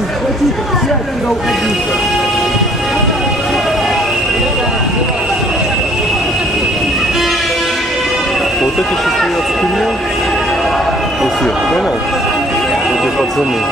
уходи, все оттуда уходи. Вот эти сейчас стоят в спине. Вот все, понял? Эти пацаны.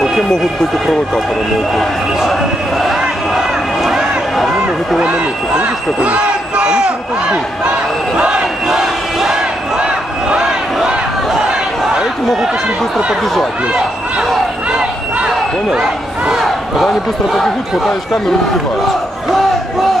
Вот те могут быть и провокаторами. Они могут его ломануть. Ты видишь, как они? Они чего-то ждут. А эти могут очень быстро побежать. Если. Понял? Когда они быстро побегут, хватаешь камеру и убегаешь.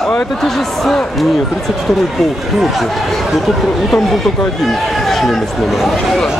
А это те же са... Нет, 32-й полк тот же. Но тут про- утром был только один член с номером.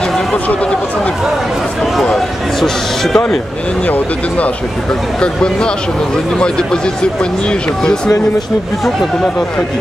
Не, мне больше вот эти пацаны беспокоят. Со щитами? Не-не-не, вот эти наши, как, как бы наши, но занимайте позиции пониже. то Если они начнут бить окна, то надо отходить.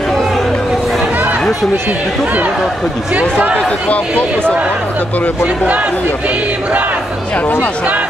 Если начнут бить окна, надо отходить. Просто вот эти два автобуса, которые по-любому приехали. Разом! Черкаси, Київ разом!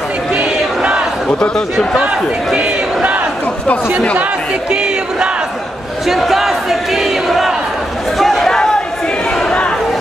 Вот это черкасские? Київ разом! Черкаси, Київ разом! Черкаси, Київ разом! Черкаси, Київ разом!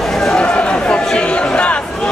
Київ разом!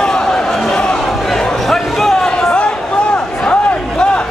Ганьба! Ганьба! Ганьба!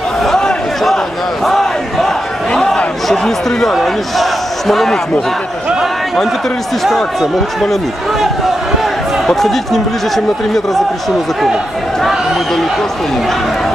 Чтобы не стреляли, они ж шмалянуть могут. Антитеррористическая акция, могут шмалянуть. Подходить к ним ближе, чем на 3 метра запрещено законом. Мы далеко стоим.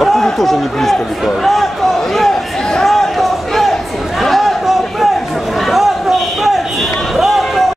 А пули тоже не близко летают.